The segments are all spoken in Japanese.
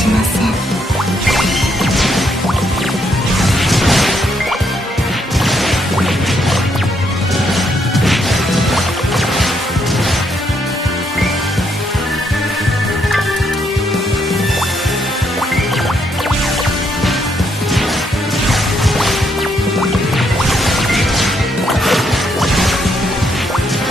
しません。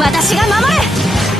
私が守る。